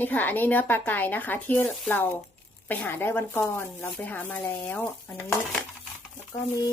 นี่ค่ะ อันนี้เนื้อปลาไก่นะคะ ที่เราไปหาได้วันก่อนเราไปหามาแล้ว อันนี้ แล้วก็มี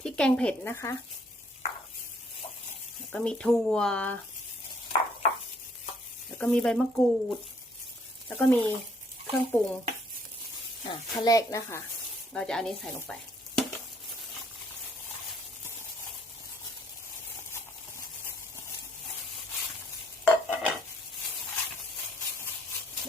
พริกแกงเผ็ดนะคะ แล้วก็มีถั่ว แล้วก็มีใบมะกรูด แล้วก็มีเครื่องปรุงอะขั้นแรกนะคะ เราจะเอานี้ใส่ลงไป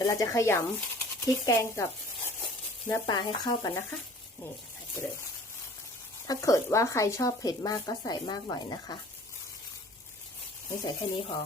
ดี๋ยวเราจะขยำพริกแกงกับเนื้อปลาให้เข้ากันนะคะ นี่ใส่ไปเลย ถ้าเกิดว่าใครชอบเผ็ดมากก็ใส่มากหน่อยนะคะไม่ใส่แค่นี้พอ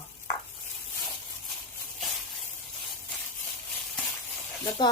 แล้วก็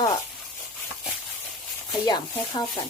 ขยำให้เข้ากัน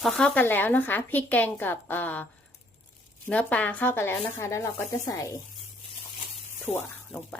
พอเข้ากันแล้วนะคะพริกแกงกับเเนื้อปลาเข้ากันแล้วนะคะ แล้วเราก็จะใส่ถั่วลงไป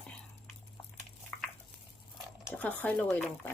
จะค่อยๆโรยลงไป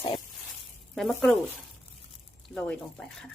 ใส่ใบมะกรูดโรยลงไปค่ะ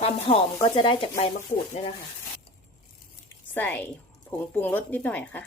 ความหอมก็จะได้จากใบมะกรูดนี่แหละค่ะ ใส่ ผงปรุงรสนิดหน่อยค่ะ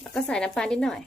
แล้วก็ใส่น้ำปลานิดหน่อย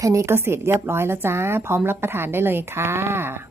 แค่นี้ก็เสร็จเรียบร้อยแล้วจ้า พร้อมรับประทานได้เลยค่ะ